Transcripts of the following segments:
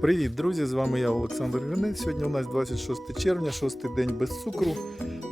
Привіт, друзі! З вами я, Олександр Гринець. Сьогодні у нас 26 червня, шостий день без цукру.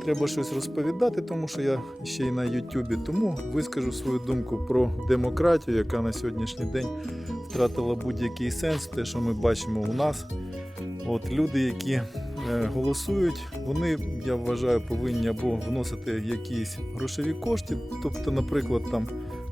Треба щось розповідати, тому що я ще й на Ютубі. Тому вискажу свою думку про демократію, яка на сьогоднішній день втратила будь-який сенс. Те, що ми бачимо у нас. От люди, які е, голосують, вони, я вважаю, повинні або вносити якісь грошові кошти, тобто, наприклад, там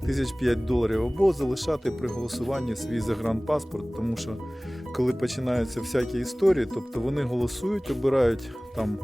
тисяч п'ять доларів, або залишати при голосуванні свій загранпаспорт, тому що коли починаються всякі історії, тобто вони голосують, обирають там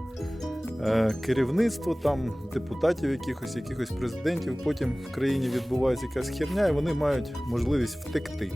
е, керівництво, там депутатів якихось, якихось президентів, потім в країні відбувається якась херня, і вони мають можливість втекти.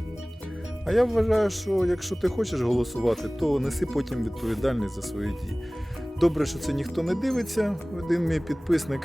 А я вважаю, що якщо ти хочеш голосувати, то неси потім відповідальність за свої дії. Добре, що це ніхто не дивиться. Один мій підписник,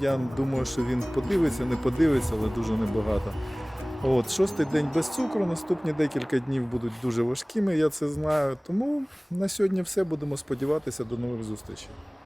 я думаю, що він подивиться, не подивиться, але дуже небагато. От, шостий день без цукру, наступні декілька днів будуть дуже важкими, я це знаю. Тому на сьогодні все. Будемо сподіватися до нових зустрічей.